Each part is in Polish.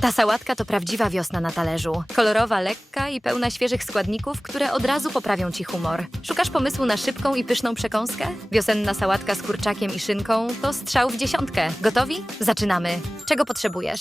Ta sałatka to prawdziwa wiosna na talerzu. Kolorowa, lekka i pełna świeżych składników, które od razu poprawią ci humor. Szukasz pomysłu na szybką i pyszną przekąskę? Wiosenna sałatka z kurczakiem i szynką to strzał w dziesiątkę. Gotowi? Zaczynamy. Czego potrzebujesz?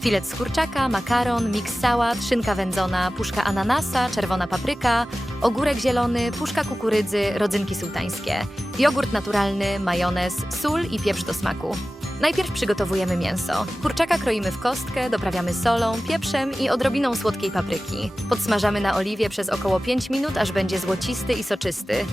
Filet z kurczaka, makaron, miks sałat, szynka wędzona, puszka ananasa, czerwona papryka, ogórek zielony, puszka kukurydzy, rodzynki sułtańskie, jogurt naturalny, majonez, sól i pieprz do smaku. Najpierw przygotowujemy mięso. Kurczaka kroimy w kostkę, doprawiamy solą, pieprzem i odrobiną słodkiej papryki. Podsmażamy na oliwie przez około 5 minut, aż będzie złocisty i soczysty.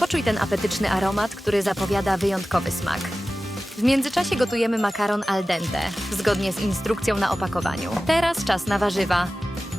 Poczuj ten apetyczny aromat, który zapowiada wyjątkowy smak. W międzyczasie gotujemy makaron al dente, zgodnie z instrukcją na opakowaniu. Teraz czas na warzywa.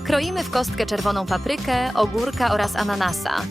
Kroimy w kostkę czerwoną paprykę, ogórka oraz ananasa.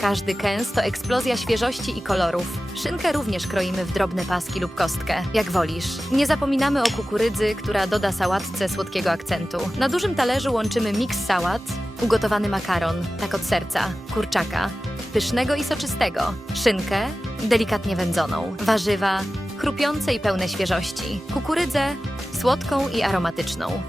Każdy kęs to eksplozja świeżości i kolorów. Szynkę również kroimy w drobne paski lub kostkę, jak wolisz. Nie zapominamy o kukurydzy, która doda sałatce słodkiego akcentu. Na dużym talerzu łączymy miks sałat, ugotowany makaron, tak od serca, kurczaka, pysznego i soczystego, szynkę, delikatnie wędzoną, warzywa, chrupiące i pełne świeżości, kukurydzę, słodką i aromatyczną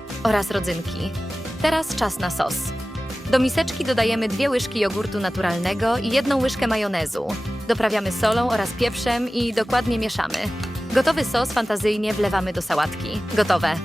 oraz rodzynki. Teraz czas na sos. Do miseczki dodajemy dwie łyżki jogurtu naturalnego i jedną łyżkę majonezu. Doprawiamy solą oraz pieprzem i dokładnie mieszamy. Gotowy sos fantazyjnie wlewamy do sałatki. Gotowe.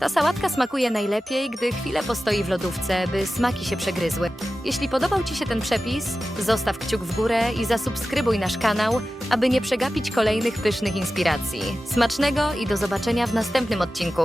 Ta sałatka smakuje najlepiej, gdy chwilę postoi w lodówce, by smaki się przegryzły. Jeśli podobał Ci się ten przepis, zostaw kciuk w górę i zasubskrybuj nasz kanał, aby nie przegapić kolejnych pysznych inspiracji. Smacznego i do zobaczenia w następnym odcinku.